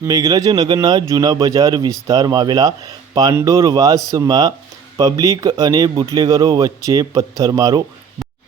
મેઘરાજનગરના જૂના બજાર વિસ્તારમાં આવેલા પાંડોરવાસમાં પબ્લિક અને બુટલેગરો વચ્ચે પથ્થરમારો.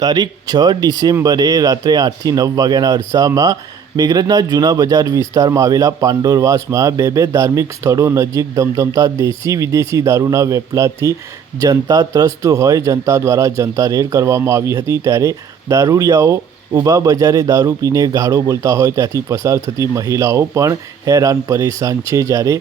તારીખ છ ડિસેમ્બરે રાત્રે આઠથી નવ વાગ્યાના અરસામાં મેઘરજના જૂના બજાર વિસ્તારમાં આવેલા પાંડોરવાસમાં બે બે ધાર્મિક સ્થળો નજીક ધમધમતા દેશી વિદેશી દારૂના વેપલાથી જનતા ત્રસ્ત હોય જનતા દ્વારા જનતા રેડ કરવામાં આવી હતી ત્યારે દારૂડિયાઓ ઊભા બજારે દારૂ પીને ગાળો બોલતા હોય ત્યાંથી પસાર થતી મહિલાઓ પણ હેરાન પરેશાન છે જ્યારે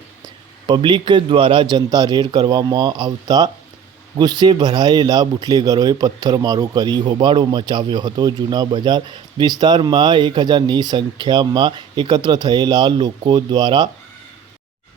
પબ્લિક દ્વારા જનતા રેડ કરવામાં આવતા ગુસ્સે ભરાયેલા બુટલેગરોએ પથ્થરમારો કરી હોબાળો મચાવ્યો હતો. જૂના બજાર વિસ્તારમાં એક હજારની સંખ્યામાં એકત્ર થયેલા લોકો દ્વારા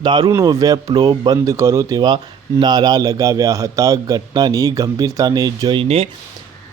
દારૂનો વેપલો બંધ કરો તેવા નારા લગાવ્યા હતા. ઘટનાની ગંભીરતાને જોઈને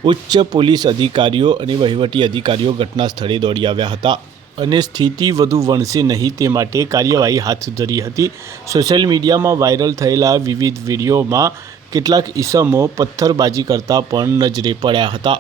ઉચ્ચ પોલીસ અધિકારીઓ અને વહીવટી અધિકારીઓ ઘટના સ્થળે દોડી આવ્યા હતા અને સ્થિતિ વધુ વણસે નહીં તે માટે કાર્યવાહી હાથ ધરી હતી. સોશિયલ મીડિયામાં વાયરલ થયેલા વિવિધ વિડીયોમાં કેટલાક ઈસમો પથ્થરબાજી કરતા પણ નજરે પડ્યા હતા.